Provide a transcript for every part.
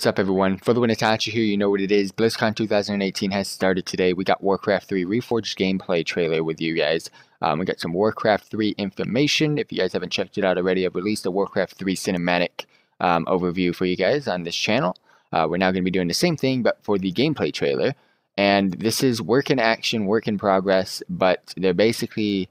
What's up, everyone? For the Itachi here, you know what it is. BlizzCon 2018 has started today. We got Warcraft 3 Reforged gameplay trailer with you guys. Um, we got some Warcraft 3 information. If you guys haven't checked it out already, I've released a Warcraft 3 cinematic um, overview for you guys on this channel. Uh, we're now going to be doing the same thing, but for the gameplay trailer. And this is work in action, work in progress, but they're basically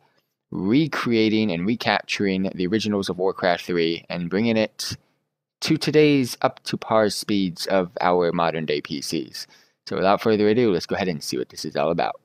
recreating and recapturing the originals of Warcraft 3 and bringing it to today's up to par speeds of our modern day PCs. So without further ado, let's go ahead and see what this is all about.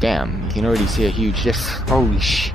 Damn, you can already see a huge difference. Holy shit.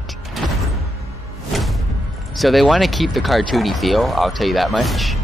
So they want to keep the cartoony feel, I'll tell you that much.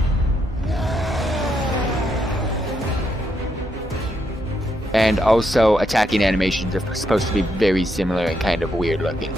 And also, attacking animations are supposed to be very similar and kind of weird looking.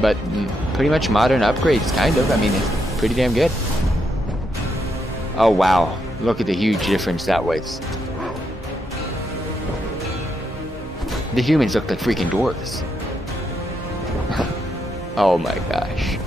But pretty much modern upgrades, kind of. I mean, it's pretty damn good. Oh, wow. Look at the huge difference that was. The humans look like freaking dwarves. oh my gosh.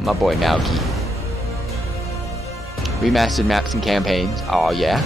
My boy Malky. Remastered maps and campaigns. Oh yeah.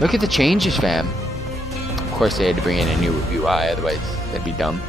Look at the changes, fam. Of course they had to bring in a new UI, otherwise that'd be dumb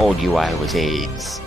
old UI was AIDS.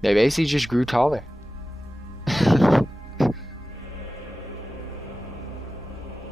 They basically just grew taller.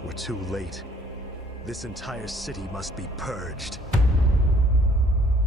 We're too late. This entire city must be purged.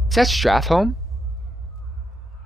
Is that Stratholme?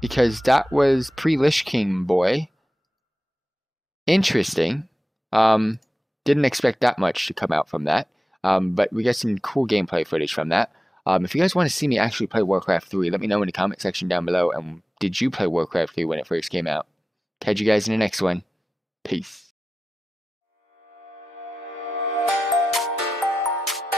Because that was pre-Lich King boy. Interesting. Um, didn't expect that much to come out from that, um, but we got some cool gameplay footage from that. Um, if you guys want to see me actually play Warcraft 3, let me know in the comment section down below. And did you play Warcraft 3 when it first came out? Catch you guys in the next one. Peace.